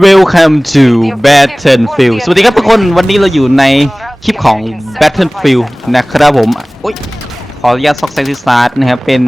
Welcome to Battlefield สวัสดีครับทุกคน วันนี้เราอยู่ในคลิปของ Battlefield นะครับผมโอ้ยขออนุญาตซอกแซกซิสตาร์ทนะครับ เป็น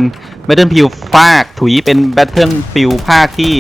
Battlefield ภาคถุย เป็น Battlefield ภาคที่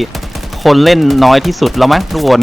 คนเล่นน้อยที่สุดแล้วมั้งทุกคน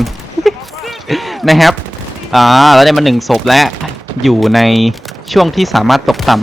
นะครับ อ่า เราได้มาหนึ่งศพแล้ว อยู่ในช่วงที่สามารถตกต่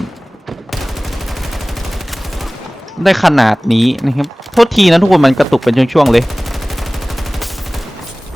ำได้ขนาดนี้นะครับ โทษทีนะทุกคน มันกระตุกเป็นช่วงๆเลย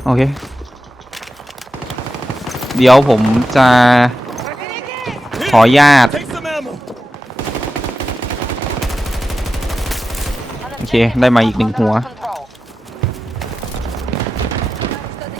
โอเค เดี๋ยวผมจะขอญาตโอเค ได้มาอีกหนึ่งหัว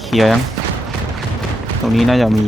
เคลียร์ยัง ตรงนี้น่าจะมี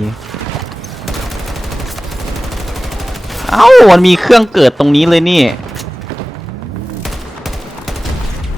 เอ้า มันมีเครื่องเกิดตรงนี้เลยนี่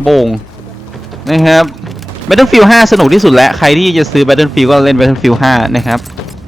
โบงนะครับ Battlefield 5 สนุกที่สุดแล้ว ใครที่จะซื้อ Battlefield ก็เล่น Battlefield 5 นะครับ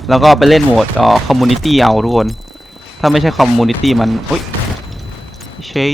แล้วก็ไปเล่นโหมดอ๋อ Community เอาทุกคน ถ้าไม่ใช่ Community มันอุ้ยใช่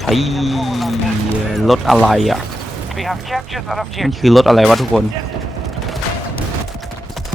ใช่รถอะไรอะ มันคือรถอะไรวะทุกคน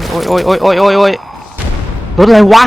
โอ้ยโอ้ยโอ้ยโอ้ยโอ้ยโอ้ยรถอะไรวะ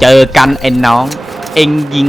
เจอกันไอ้น้อง เอ็งยิง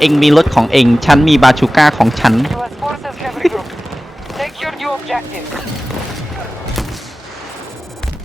เอ็งมีรถของเอ็ง ฉันมีบาชูก้าของฉัน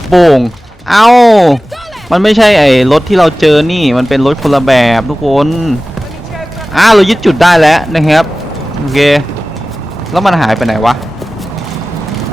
โป่ง เอ้า มันไม่ใช่ไอ้รถที่เราเจอนี่ มันเป็นรถคนละแบบทุกคน อ้าเรายึดจุดได้แล้วนะครับ โอเค แล้วมันหายไปไหนวะ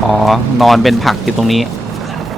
อ๋อ นอนเป็นผักอยู่ตรงนี้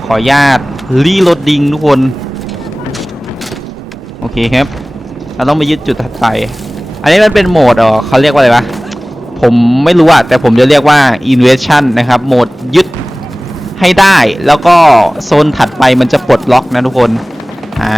ขอญาตรีโหลดดิ้งทุกคน โอเคครับ เราต้องไปยึดจุดถัดไป อันนี้มันเป็นโหมดเออเขาเรียกว่าอะไรวะ ผมไม่รู้อะแต่ผมจะเรียกว่า invasion นะครับโหมดยึดให้ได้ แล้วก็โซนถัดไปมันจะปลดล็อกนะทุกคน อ่า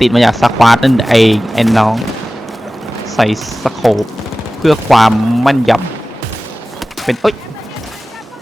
ติดมาจากสควอตนั่นไอไอ้น้อง ใส่สโคปเพื่อความมั่นยำเป็นเอ้ย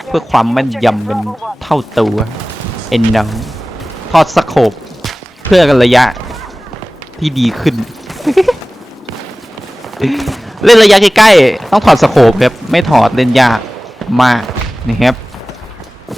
เพื่อความมั่นยำเป็นเท่าตัวเอ็นน้องทอดสโคปเพื่อกันระยะที่ดีขึ้น เล่นระยะใกล้ๆต้องถอดสโคปครับไม่ถอดเล่นยากมากนะครับ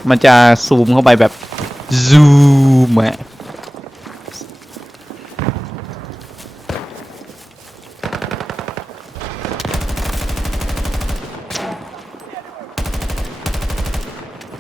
มันจะซูมเข้าไปแบบซูมอะ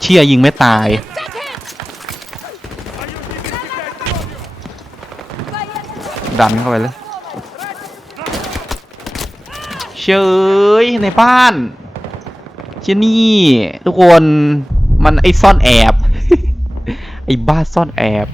เชี่ยยิงไม่ตายดันเข้าไปเลย เชยในบ้านเชนี่ ทุกคนมันไอซ่อนแอบ ไอบ้าซ่อนแอบ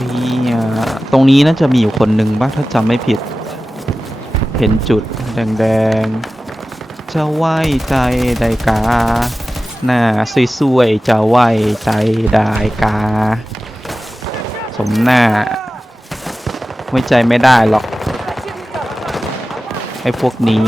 นี่ตรงนี้น่าจะมีอยู่คนหนึ่งบ้างถ้าจำไม่ผิด เห็นจุดแดงๆจะไหวใจได้กา หน้าสวยๆจะไหวใจได้กา สมหน้า ไว้ใจไม่ได้หรอกไอ้พวกนี้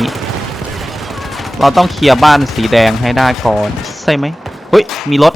เราต้องเคลียร์บ้านสีแดงให้ได้ก่อน ใช่ไหมเฮ้ย มีรถ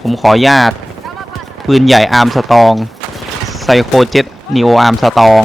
ผมขอญาตปืนใหญ่อาร์มสตองไซโคเจ็ตนีโออาร์มสตอง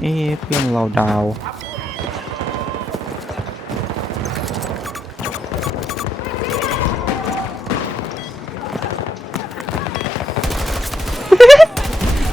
เอ๊เพื่อนเราดาว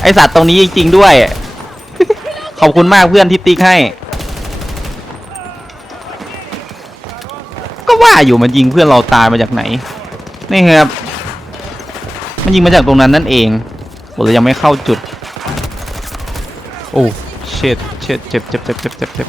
ไอสัตว์ตรงนี้จริงๆด้วย ขอบคุณมากเพื่อนที่ติ๊กให้ ก็ว่าอยู่มันยิงเพื่อนเราตายมาจากไหน นี่ครับ มันยิงมาจากตรงนั้นนั่นเองผมเลยยังไม่เข้าจุด โอ้เช็ดเช็ดเจ็บเจ็บเจ็บเจ็บเจ็บเจ็บ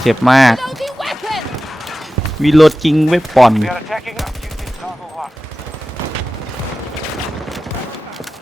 เจ็บมาก วีโรดจริงไว้ป่อน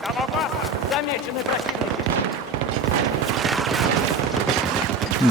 We are attacking objective Bravo 1. Замечены противники.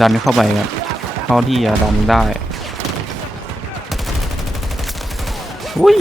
ดันเข้าไปครับเท่าที่จะดันได้ อุ้ย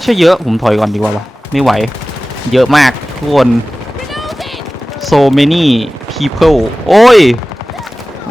เชื่อเยอะ ผมถอยก่อนดีกว่าวะไม่ไหว เยอะมากทุกคน so many people โอ้ย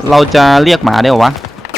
เราจะเรียกหมาได้เหรอวะ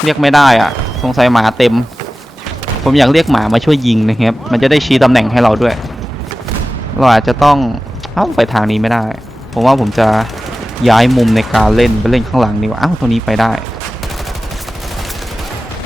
เรียกไม่ได้อะสงสัยหมาเต็ม ผมอยากเรียกหมามาช่วยยิงนะครับ มันจะได้ชี้ตำแหน่งให้เราด้วย เราอาจจะต้องเอ้าไปทางนี้ไม่ได้ ผมว่าผมจะย้ายมุมในการเล่นไปเล่นข้างหลังดีกว่าอ้าวตรงนี้ไปได้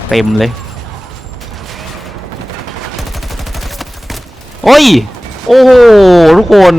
เต็มเลย โอ้ย โอ้โหทุกคน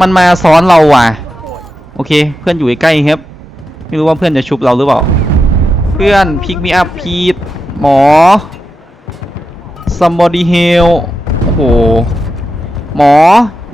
มันมาซ้อนเราว่ะ โอเค เพื่อนอยู่ใกล้ครับ ไม่รู้ว่าเพื่อนจะชุบเราหรือเปล่า เพื่อนพิกมีอัพพีท หมอ somebody help โอ้โห หมอ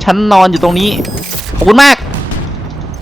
ฉันนอนอยู่ตรงนี้ ขอบคุณมาก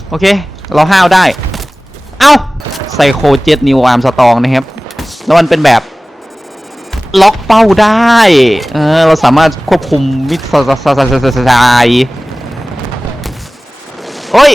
โอเค เราห้าวได้ เอ้าไซโคเจ็ตนิวอาร์มสตองนะครับ แล้วมันเป็นแบบ ล็อกเป้าได้ เออ เราสามารถควบคุมมิสซไซโอ้ย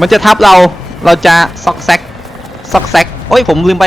มันจะทับเรา เราจะซอกแซกซอกแซกโอ้ยผมลืมไป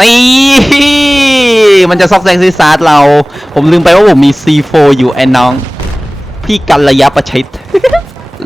นี่มันจะซอกแซกซีซาร์เรา ผมลืมไปว่าผมมี C4 อยู่ไอ้น้อง พี่กันระยะประชิด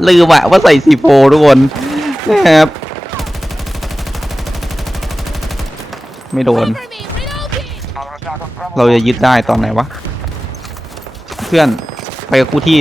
ลืมอะว่าใส่ C4 ทุกคนนะครับ ไม่โดน เราจะยึดได้ตอนไหนวะ เพื่อนไปกับกูที่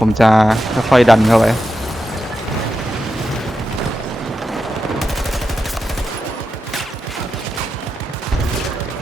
ผมจะค่อยๆดันเข้าไป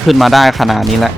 ขึ้นมาได้ขนาดนี้แหละ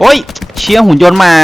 โอ้ย เชียร์หุ่นยนต์หมา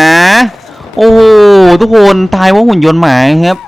โอ้โหทุกคนตายเพราะหุ่นยนต์หมาครับ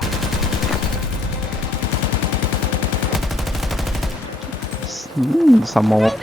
อืมสโมก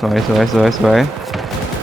สวยสวยสวยสวย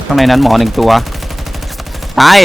ข้างในนั้นหมอหนึ่งตัว ตาย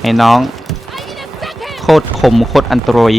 ไอ้น้อง โคตรคมโคตรอันตราย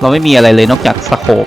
เราไม่มีอะไรเลยนอกจากสโคป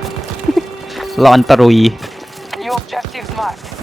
เราอันตราย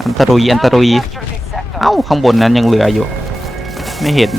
อันตรายอันตรายเอ้าข้างบนนั้นยังเหลืออยู่ ไม่เห็น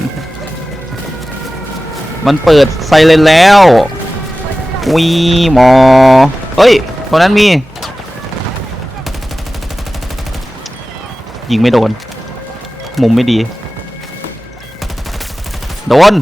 มันเปิดไซเรนแล้ววีหมอเฮ้ยตัวนั้นมี ยิงไม่โดน มุมไม่ดี โดน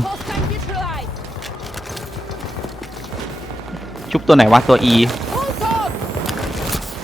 ชุบตัวไหนวะ ตัว E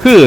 คือ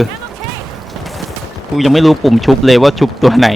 กูยังไม่รู้ปุ่มชุบเลยว่าชุบตัวไหน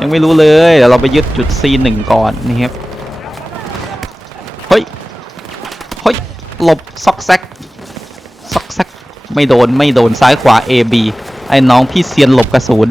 ยังไม่รู้เลย เดี๋ยวเราไปยึดจุด C1 ก่อนนี่ครับ เฮ้ย เฮ้ย หลบซอกแซกซอกแซกไม่โดนไม่โดนซ้ายขวา A B ไอ้น้องพี่เซียนหลบกระสุน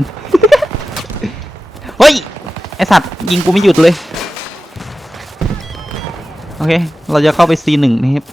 เฮ้ย ไอสัตว์ยิงกูไม่หยุดเลย โอเค เราจะเข้าไป C1 นะครับ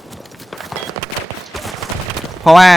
เพราะว่า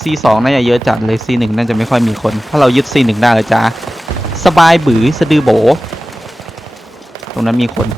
C2 น่าจะเยอะจัดเลย C1 น่าจะไม่ค่อยมีคน ถ้าเรายึด C1 ได้เลยจ้าสบายบือสะดือโบ ตรงนั้นมีคน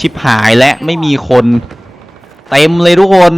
ชิบหายและไม่มีคน เต็มเลยทุกคน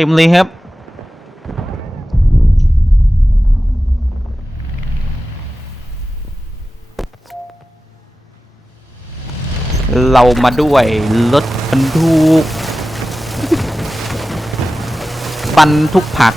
ต็มเลยครับ เรามาด้วยรถบรรทุกบรรทุกผัก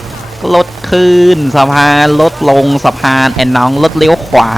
รถขึ้นสะพานรถลงสะพานแอนน้องรถเลี้ยวขวา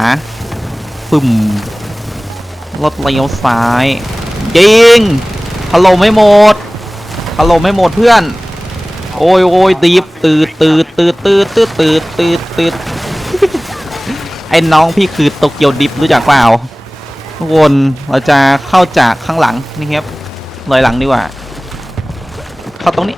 ปึ่มรถเลี้ยวซ้าย ยิงฮัลโหลไม่หมดฮัลโหลไม่หมดเพื่อน โอ้ยโอ้ยตีบตืดตืดตืดตืดตืดตืดตืดตืดไอ้น้องพี่คือโตเกียวดิฟรู้จักเปล่าทุกคนเราจะเข้าจากข้างหลังนี่ครับลอยหลังดีกว่า เข้าตรงนี้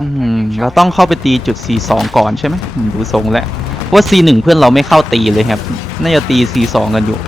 อืมเราต้องเข้าไปตีจุด C2 ก่อนใช่ไหมอืมดูทรงแล้วว่า C1 เพื่อนเราไม่เข้าตีเลยครับ น่าจะตี C2 กันอยู่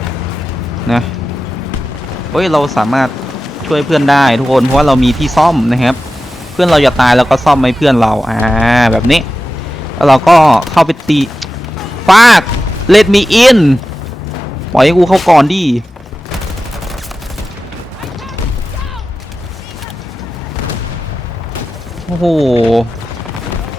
นะเฮ้ยเราสามารถ ช่วยเพื่อนได้ทุกคนเพราะว่าเรามีที่ซ่อมนะครับ เพื่อนเราจะตายเราก็ซ่อมให้เพื่อนเราอ่าแบบนี้แล้วเราก็เข้าไปตีฟาก let me in ปล่อยให้กูเข้าก่อนดิโอ้โห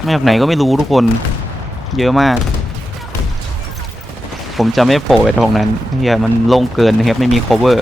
มาจากไหนก็ไม่รู้ทุกคน เยอะมาก ผมจะไม่โผล่ไปตรงนั้นเฮียมันโล่งเกินนะครับ ไม่มี cover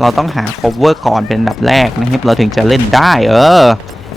เราต้องหา cover ก่อนเป็นอันดับแรกนะครับ เราถึงจะเล่นได้เออ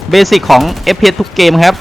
เบสิกของ FPS ทุกเกมครับ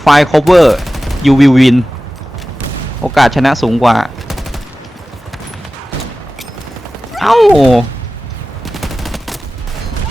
ไฟล์ cover you will win โอกาสชนะสูงกว่า เอ้า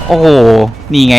โอ้โห นี่ไง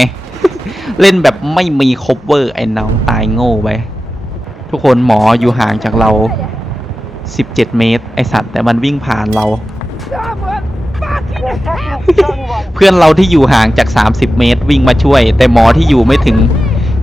เล่นแบบไม่มี cover ไอ้น้องตายโง่ไป ทุกคนหมออยู่ห่างจากเรา 17 เมตร ไอสัตว์แต่มันวิ่งผ่านเรา เพื่อนเราที่อยู่ห่างจาก 30 เมตร วิ่งมาช่วย แต่หมอที่อยู่ไม่ถึง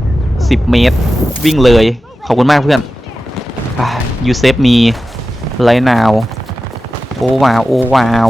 10 เมตร วิ่งเลย ขอบคุณมากเพื่อนยูเซฟมีไรนาว โอวาวโอวาว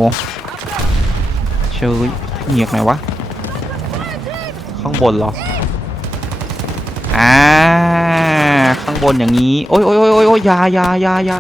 เชยเหงียกไหนวะ ข้างบนเหรอ อ่า ข้างบนอย่างนี้ โอ้ยโอ้ยโอ้ยโอ้ยยายายายา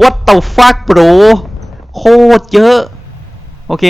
What the fuck bro ตรเยอะ โอเค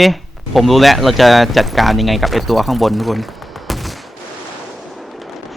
ผมรู้แล้วเราจะจัดการยังไงกับไอตัวข้างบนทุกคน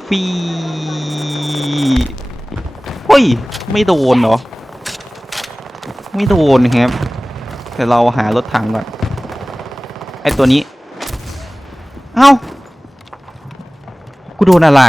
ฟีเฮ้ย ไม่โดนเหรอ ไม่โดนครับ แต่เราหารถถังก่อน ไอตัวนี้ เอ้า กูโดนอะไร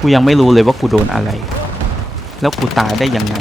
กูยังไม่รู้เลยว่ากูโดนอะไร แล้วกูตายได้ยังไง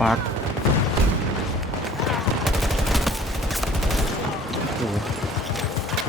ฟัก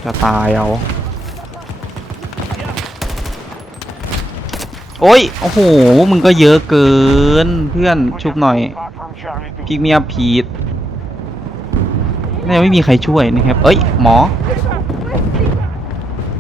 จะตายเอา โอ้ย โอ้โห มึงก็เยอะเกิน เพื่อนชุบหน่อย Back from Charlie 2. พิกเมียพีทน่าไม่มีใครช่วยนะครับ เอ้ย หมอ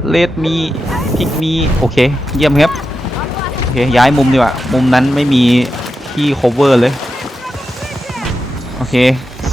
เลดมีพิกมี โอเค เยี่ยมครับ โอเค ย้ายมุมดีกว่า มุมนั้นไม่มีที่ cover เลย โอเค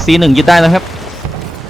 C1 ยึดได้แล้วครับ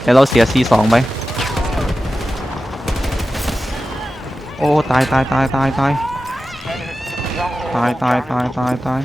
แต่เราเสีย C2 ไป โอ้ ตายตายตายตายตายตายตายตายตายตาย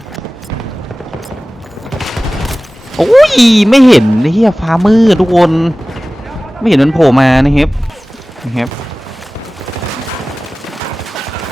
โอ้ยไม่เห็นเฮียฟ้ามืดทุกคน ไม่เห็นมันโผล่มานะครับนะครับ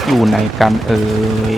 อยู่ไหนกันเอ่ย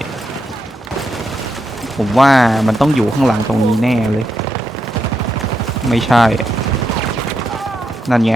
ผมว่ามันต้องอยู่ข้างหลังตรงนี้แน่เลย ไม่ใช่ นั่นไง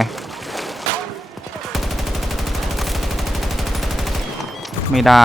ไม่ได้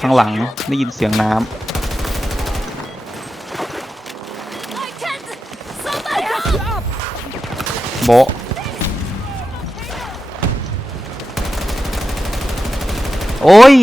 ข้างหลังได้ยินเสียงน้ำ โบะโอ้ย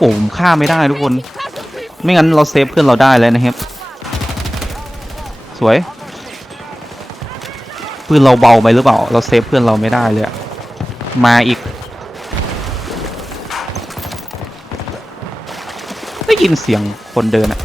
ผมฆ่าไม่ได้ทุกคน ไม่งั้นเราเซฟเพื่อนเราได้แล้วนะครับ สวยปืนเราเบาไปหรือเปล่า เราเซฟเพื่อนเราไม่ได้เลยมาอีก ได้ยินเสียงคนเดินอะ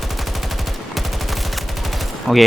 โอเค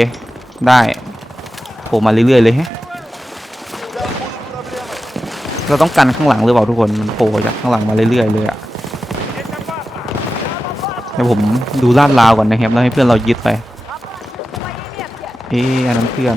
ได้โผล่มาเรื่อยๆเลยฮะ เราต้องกันข้างหลังหรือเปล่าทุกคน มันโผล่จากข้างหลังมาเรื่อยๆเลยอะเดี๋ยวผมดูลาดราวก่อนนะครับแล้วให้เพื่อนเรายึดไป เอ๊ะอันนั้นเพื่อน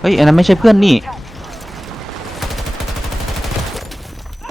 เฮ้ยอันนั้นไม่ใช่เพื่อนนี่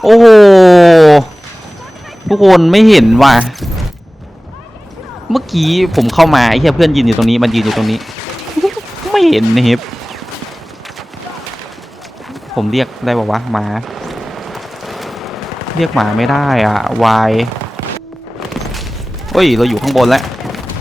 โอ้โหทุกคนไม่เห็นว่ะ เมื่อกี้ผมเข้ามาไอ้เหี้ยเพื่อนยืนอยู่ตรงนี้มันยืนอยู่ตรงนี้ ไม่เห็นนะครับ ผมเรียกได้บอกว่าหมา เรียกหมาไม่ได้อะวายเฮ้ย เราอยู่ข้างบนแล้ว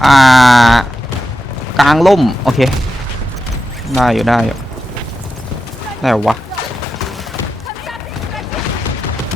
อ่า กลางล่ม โอเค ได้อยู่ได้อยู่ได้เหรอวะ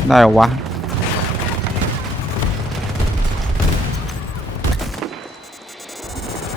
ได้เหรอวะ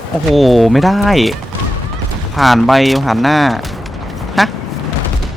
โอ้โห ไม่ได้ ผ่านไปผ่านหน้า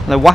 อะไรวะ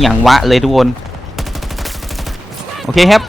อย่างวะเลยทุกคน โอเคครับ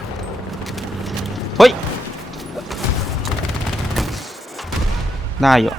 เฮ้ย ได้อยู่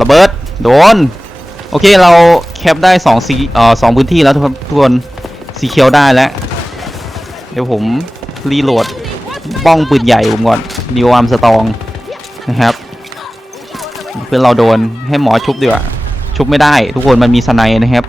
ระเบิด โดน โอเคเราแคปได้สองสีเอ่อสองพื้นที่แล้วทุกทุกคนสีเขียวได้แล้ว เดี๋ยวผม รีโหลดบ้องปืนใหญ่ผมก่อน นิวอาร์มสตองนะครับ เพื่อนเราโดนให้หมอชุบดีกว่าชุบไม่ได้ ทุกคนมันมีสไนด์นะครับ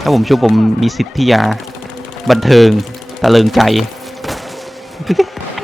ถ้าผมชุบผมมีสิทธิ์ที่จะบันเทิงตะเลิงใจ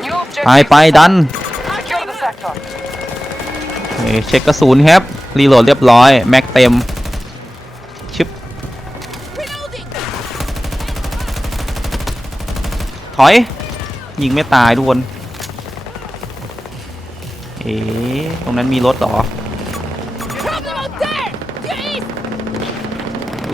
New ไป objective. ไปดัน Secure the sector. เอ่อเช็คกระสุนครับ รีโหลดเรียบร้อย แม็กเต็ม ชึบ ถอย ยิงไม่ตายทุกคน เอ๊ะตรงนั้นมีรถเหรอ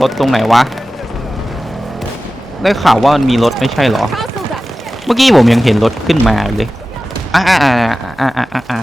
รถตรงไหนวะ ได้ข่าวว่ามันมีรถไม่ใช่เหรอ เมื่อกี้ผมยังเห็นรถขึ้นมาเลยอ่าอ่าอ่าอ่าอ่าอ่าอ่า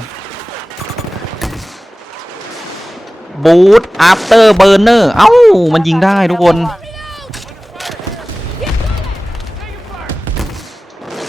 บูทอัปเตอร์เบอร์เนอร์ เอ้า มันยิงได้ทุกคน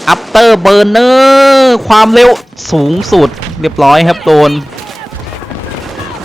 อัปเตอร์เบอร์เนอร์ ความเร็ว สูงสุดเรียบร้อยครับโดน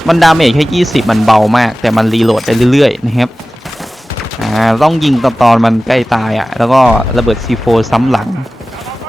มันดาเมจแค่ 20 มันเบามาก แต่มันรีโหลดได้เรื่อยๆนะครับอ่าต้องยิงตอนตอนมันใกล้ตายอะ แล้วก็ระเบิด C4 ซ้ำหลัง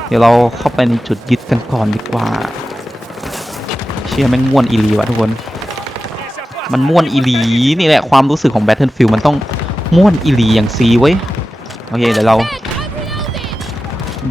เดี๋ยวเราเข้าไปในจุดยึดกันก่อนดีกว่า เชื่อแม่งม่วนอีลีวะทุกคน มันม่วนอีลีนี่แหละความรู้สึกของ Battlefield มันต้องม่วนอีลีอย่างซีไว้โอเคเดี๋ยวเรา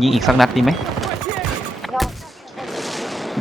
ยิงอีกสักนัดดีไหม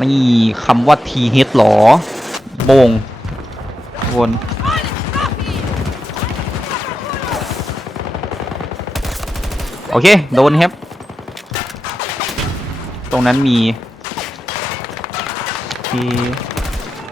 นี่คำว่าทีเฮดหรอโบงวนโอเค โดนครับ ตรงนั้นมีที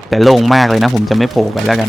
แต่โล่งมากเลยนะ ผมจะไม่โผล่ไปแล้วกัน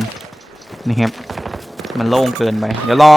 นี่ครับ มันโล่งเกินไป เดี๋ยวรอ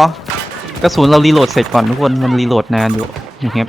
กระสุนเรารีโหลดเสร็จก่อนทุกคน มันรีโหลดนานอยู่ นี่ครับ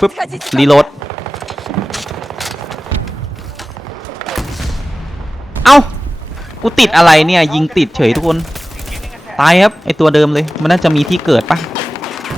ปึ๊บรีโหลด เอ้า กูติดอะไรเนี่ย ยิงติดเฉยทุกคน ตายครับไอตัวเดิมเลย มันน่าจะมีที่เกิดปะ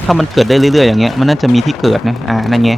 ถ้ามันเกิดได้เรื่อยๆอย่างเงี้ย มันน่าจะมีที่เกิดนะ อ่า นั่นไง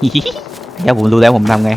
ฮิฮิเดี๋ยวผมรู้แล้วผมทำไง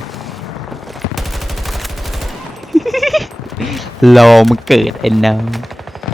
รอมันเกิดไอ้น้อง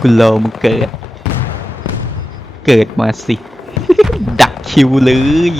กูรอมันเกิด เกิดมาสิ ดักคิวเลย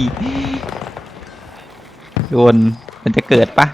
โดนมันจะเกิดปะ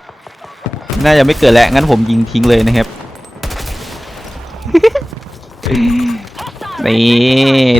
น่าจะไม่เกิดแล้วงั้นผมยิงทิ้งเลยนะครับนี่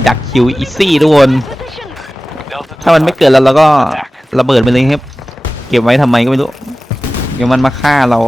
ดักคิวอีซี่ทุกคนถ้ามันไม่เกิดแล้วเราก็ระเบิดไปเลยครับ เก็บไว้ทำไมก็ไม่รู้ เดี๋ยวมันมาฆ่าเรา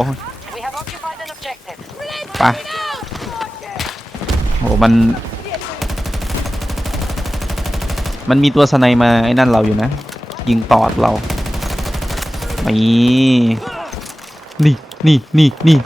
We have occupied an objective. ไปโหมัน มันมีตัวสไนมาไอ้นั่นเราอยู่นะ ยิงตอดเรานี่ นี่นี่นี่นี่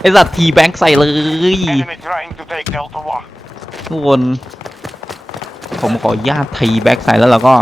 ไอสัตว์ทีแบงค์ใส่เลย Enemy trying to take Delta 1. ทุกคนผมขออนุญาตทีแบ็กใส่แล้วเราก็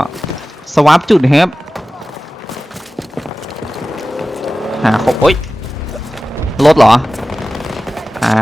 สวาปจุดครับ หาครบโอ้ยรถเหรอ อ่า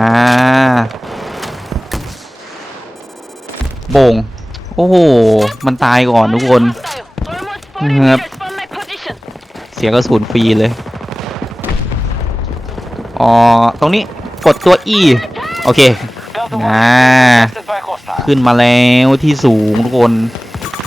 โบง โอ้โห มันตายก่อนทุกคน Hostile. Almost ครับ สียกระสุนฟรีเลย อ๋อ ตรงนี้กดตัว E โอเค Delta 1อ่าขึ้นมาแล้วที่สูงทุกคน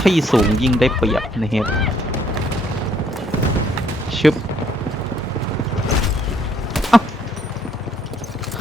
ที่สูงยิ่งได้เปรียบนะครับชึบเอ้า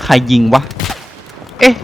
ใครยิงวะ เอ๊ะ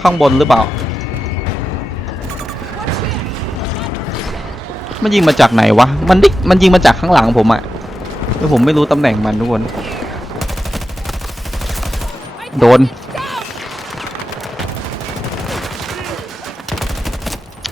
ข้างบนหรือเปล่า มันยิงมาจากไหนวะ มันดิมันยิงมาจากข้างหลังผมอะแต่ผมไม่รู้ตำแหน่งมันทุกคน โดน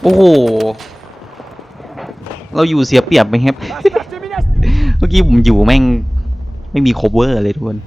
โอ้โห เราอยู่เสียเปรียบไหมครับ เมื่อกี้ผมอยู่แม่ง ไม่มี cover เลยทุกคน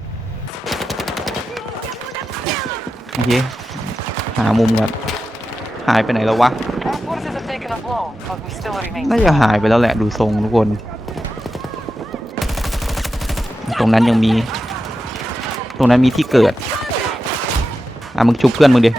โอเคหามุมก่อนหายไปไหนแล้ววะ น่าจะหายไปแล้วแหละดูทรงทุกคน ตรงนั้นยังมี ตรงนั้นมีที่เกิด อะมึงชุบเพื่อนมึงดิ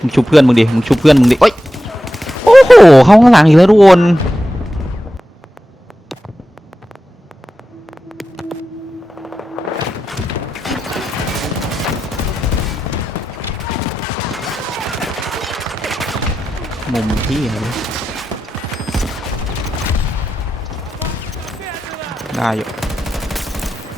มึงชุบเพื่อนมึงดิมึงชุบเพื่อนมึงดิโอ้ยโอ้โหเข้าข้างหลังอีกแล้วทุกคน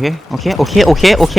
เคโอเคโอเคโอเคโอเค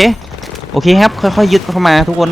โอเคครับค่อยๆยึดเข้ามาทุกคน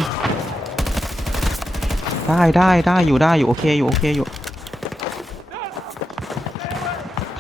ได้ได้ได้อยู่ได้อยู่โอเคอยู่โอเคอยู่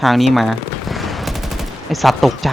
ทางนี้มา ไอสัตว์ตกใจ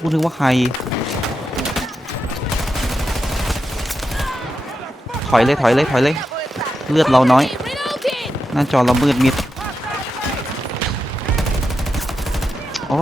กูนึกว่าใคร ถอยเลยถอยเลยถอยเลย เลือดเราน้อย หน้าจอเรามืดมิดโอ้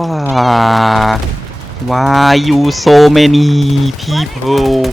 Why you so many people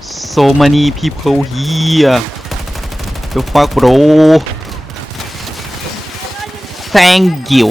so many people here the fuck bro thank you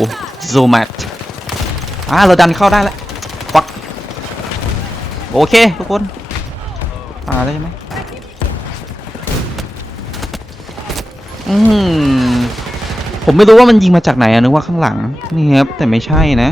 so much อ่าเราดันเข้าได้แล้ว fuck โอเคทุกคนอ่าได้ใช่ไหมอืมผมไม่รู้ว่ามันยิงมาจากไหนอะนึกว่าข้างหลังนี่ครับแต่ไม่ใช่นะ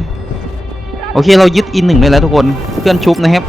โอเคเรายึดอินหนึ่งได้แล้วทุกคนเพื่อนชุบนะครับ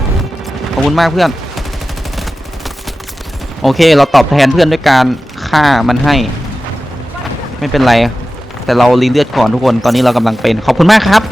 ขอบคุณมากเพื่อน โอเคเราตอบแทนเพื่อนด้วยการฆ่ามันให้ ไม่เป็นไร แต่เรารีเลือดก่อนทุกคนตอนนี้เรากำลังเป็นขอบคุณมากครับ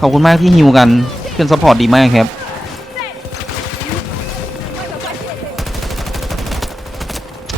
ขอบคุณมากที่ฮิวกันเพื่อนซัพพอร์ตดีมากครับ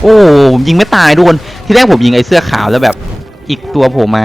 โอ้ผมยิงไม่ตายทุกคนที่แรกผมยิงไอ้เสื้อขาวแล้วแบบอีกตัวผล่มา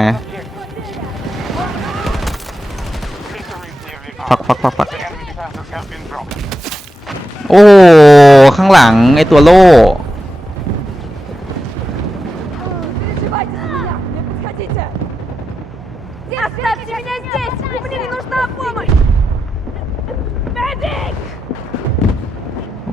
ฟักฟักฟักฟักโอ้ข้างหลังไอตัวโล่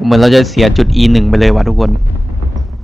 เหมือนเราจะเสียจุด e หนึ่งไปเลยวะทุกคน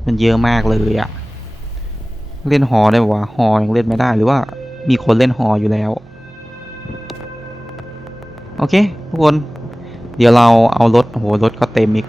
มันเยอะมากเลยอะเล่นหอได้ปะวะหอยังเล่นไม่ได้หรือว่ามีคนเล่นหออยู่แล้ว โอเค ทุกคน เดี๋ยวเราเอารถโอ้โหรถก็เต็มอีก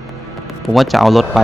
ผมว่าจะเอารถไป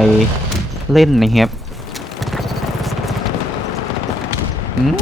เล่นนะครับม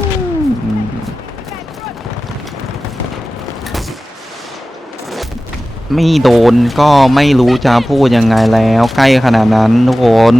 ไม่โดนก็ไม่รู้จะพูดยังไงแล้วใกล้ขนาดนั้นทุกคน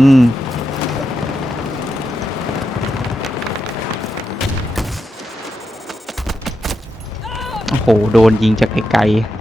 โอ้โห โดนยิงจากไกลๆ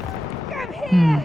อืม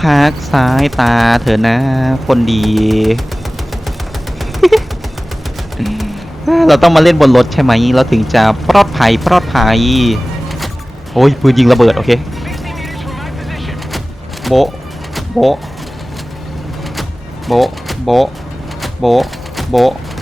พักสายตาเถอะนะ คนดี เราต้องมาเล่นบนรถใช่ไหม เราถึงจะปลอดภัยปลอดภัยโอ้ยปืนยิงระเบิด โอเค โบโบโบโบโบ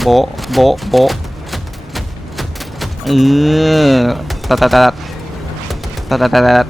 โบะโบะโบะโบะเออตัดตัดตัดตัดตัดตัดตัด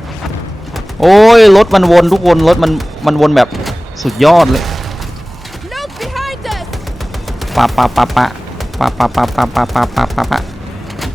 โอ้ยรถมันวนทุกคนรถมันมันวนแบบสุดยอดเลย Look behind us! ปะปะปะปะปะปะปะปะปะปะปะปะปะ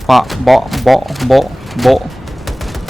ปะเบาะเบาะโบะโบะ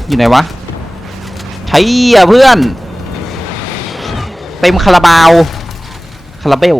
อยู่ไหนวะใช่อะเพื่อน เต็มคาราบาวคาราเบล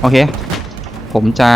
โอเค ผมจะ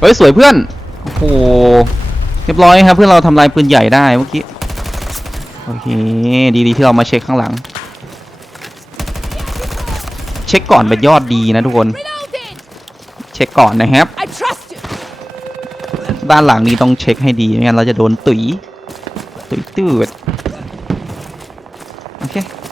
เฮ้ย สวยเพื่อน โอ้โห เรียบร้อยครับ เพื่อนเราทำลายปืนใหญ่ได้เมื่อกี้ โอเค ดีๆที่เรามาเช็คข้างหลัง เช็คก่อนเป็นยอดดีนะทุกคน เช็คก่อนนะครับ ด้านหลังนี้ต้องเช็คให้ดีไม่งั้นเราจะโดนตุ๋ยตุ๋ยตืด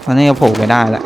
โอเคตอนนี้ก็โผล่ไปได้แล้ว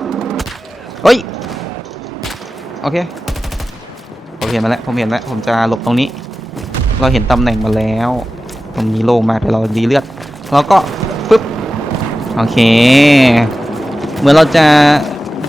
เฮ้ย โอเค ผมเห็นมาแล้ว ผมเห็นแล้ว ผมจะหลบตรงนี้ เราเห็นตำแหน่งมาแล้ว ตรงนี้โล่งมากเดี๋ยวเราดีเลือด แล้วก็ปึ๊บ โอเค เหมือนเราจะ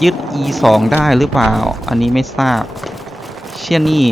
ยึด e 2ได้หรือเปล่า อันนี้ไม่ทราบ เชี่ยนี่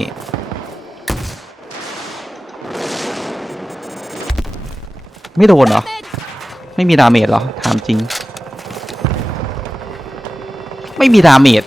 ไม่โดนเหรอ ไม่มีดาเมจเหรอ ถามจริง ไม่มีดาเมจ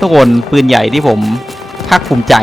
ทุกคนปืนใหญ่ที่ผมภาคภูมิใจ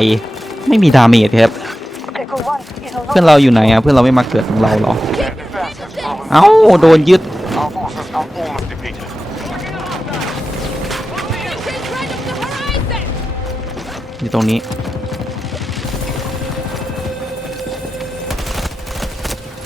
ไม่มีดาเมจครับ เพื่อนเราอยู่ไหนอะเพื่อนเราไม่มาเกิดของเราหรอ เอ้าโดนยึด อยู่ตรงนี้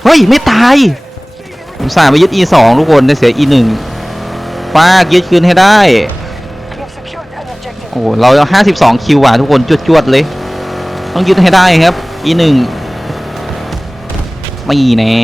เฮ้ย ไม่ตายผมสายไปยึดอีสองทุกคนได้เสียอีหนึ่ง ปายึดคืนให้ได้ โอ้เราห้าสิบสองคิวอ่าทุกคนจวดๆเลย ต้องยึดให้ได้ครับ อีหนึ่งไม่แน่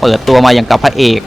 เปิดตัวมาอย่างกับพระเอก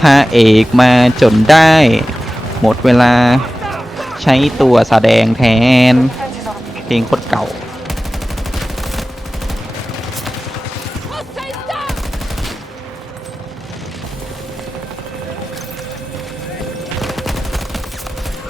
พระเอกมาจนได้ หมดเวลา ใช้ตัวแสดงแทน เพลงโคตรเก่า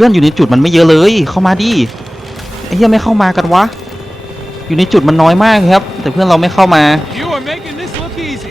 พื่อนอยู่ในจุดมันไม่เยอะเลย เข้ามาดิไอ้เหี้ยไม่เข้ามากันวะ อยู่ในจุดมันน้อยมากครับ แต่เพื่อนเราไม่เข้ามา You are making this look easy.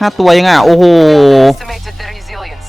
ห้าตัวยังอะ โอ้โห estimated their resilience.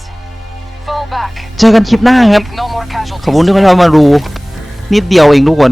Fall back. เจอกันคลิปหน้าครับ No more ขอบ casualties. คุณที่เข้ามาดูนิดเดียวเองทุกคน